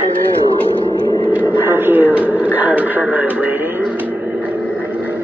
Hello. Have you come for my wedding?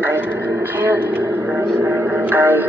I can't. I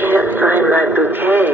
can't find my bouquet.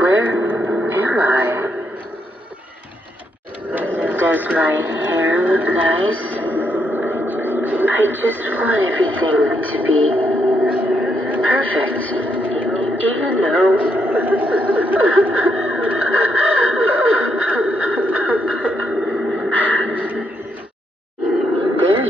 Where am I? Does my hair look nice? I just want everything to be perfect.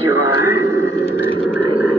You are.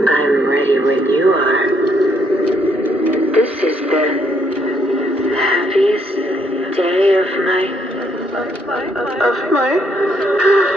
I'm ready when you are. This is the happiest day of my of my